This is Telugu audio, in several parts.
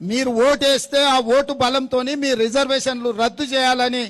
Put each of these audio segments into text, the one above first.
మీరు ఓటేస్తే ఆ ఓటు బలంతో మీ రిజర్వేషన్లు రద్దు చేయాలని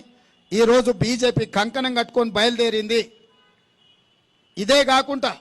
ఈరోజు బీజేపీ కంకణం కట్టుకొని బయలుదేరింది. ఇదే కాకుండా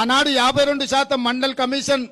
ఆనాడు యాభై రెండు శాతం మండల్ కమిషన్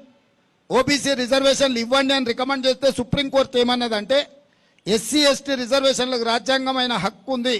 ఓబీసీ రిజర్వేషన్లు ఇవ్వండి అని రికమెండ్ చేస్తే సుప్రీంకోర్టు ఏమన్నదంటే ఎస్సీ ఎస్టీ రిజర్వేషన్లకు రాజ్యాంగమైన హక్కు ఉంది.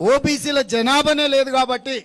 ఓబీసీల జనాభానే లేదు కాబట్టి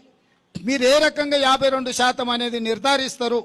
మీరు ఏ రకంగా యాభై రెండు శాతం అనేది నిర్ధారిస్తారు?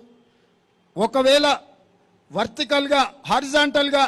ఒకవేళ వర్టికల్గా హారిజాంటల్గా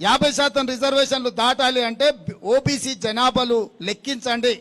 యాభై శాతం రిజర్వేషన్లు దాటాలి అంటే ఓబీసీ జనాభాలు లెక్కించండి.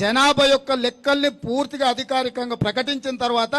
జనాభా యొక్క లెక్కల్ని పూర్తిగా అధికారికంగా ప్రకటించిన తర్వాత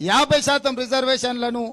యాభై శాతం రిజర్వేషన్లను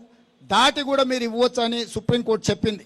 దాటి కూడా మీరు ఇవ్వచ్చు అని సుప్రీంకోర్టు చెప్పింది.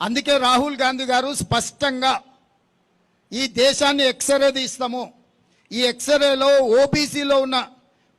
అందుకే రాహుల్ గాంధీ గారు స్పష్టంగా ఈ దేశాన్ని ఎక్స్రే తీస్తాము. ఈ ఎక్స్రేలో ఓబీసీలో ఉన్న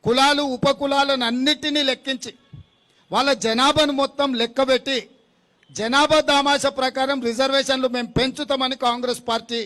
కులాలు ఉపకులాలను అన్నిటినీ లెక్కించి వాళ్ళ జనాభాను మొత్తం లెక్కబెట్టి జనాభా దామాష ప్రకారం రిజర్వేషన్లు మేము పెంచుతామని కాంగ్రెస్ పార్టీ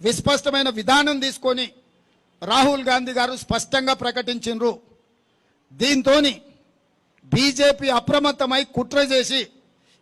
విస్పష్టమైన విధానం తీసుకొని రాహుల్ గాంధీ గారు స్పష్టంగా ప్రకటించిండ్రు. దీంతో బీజేపీ అప్రమత్తమై కుట్ర చేసి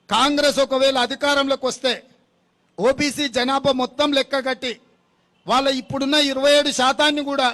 కాంగ్రెస్ ఒకవేళ అధికారంలోకి వస్తే ఓబీసీ జనాభా మొత్తం లెక్కగట్టి వాళ్ళ ఇప్పుడున్న ఇరవై ఏడు శాతాన్ని కూడా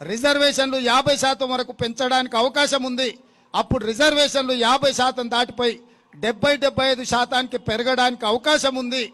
రిజర్వేషన్లు యాభై శాతం వరకు పెంచడానికి అవకాశం ఉంది. అప్పుడు రిజర్వేషన్లు యాభై శాతం దాటిపోయి డెబ్బై డెబ్బై ఐదు శాతానికి పెరగడానికి అవకాశం ఉంది.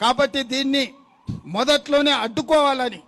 కాబట్టి దీన్ని మొదట్లోనే అడ్డుకోవాలని